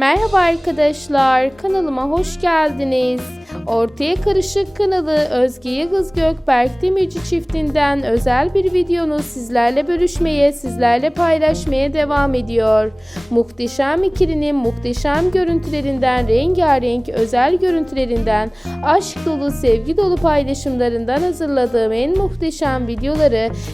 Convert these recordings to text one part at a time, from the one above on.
Merhaba arkadaşlar, kanalıma hoş geldiniz. Ortaya Karışık kanalı Özge Yıldız Gökberk Demirci çiftinden özel bir videonu sizlerle bölüşmeye, sizlerle paylaşmaya devam ediyor. Muhteşem ikilinin muhteşem görüntülerinden, rengarenk özel görüntülerinden, aşk dolu, sevgi dolu paylaşımlarından hazırladığım en muhteşem videoları,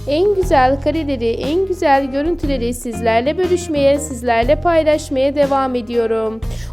en güzel kareleri, en güzel görüntüleri sizlerle bölüşmeye, sizlerle paylaşmaya devam ediyorum.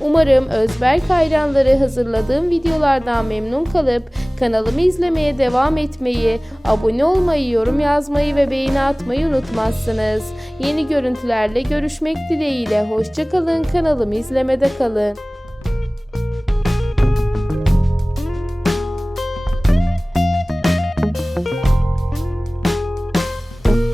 Umarım Özberk hayranları hazırladığım videolardan memnun kalıp kanalımı izlemeye devam etmeyi, abone olmayı, yorum yazmayı ve beğeni atmayı unutmazsınız. Yeni görüntülerle görüşmek dileğiyle hoşçakalın kanalımı izlemede kalın.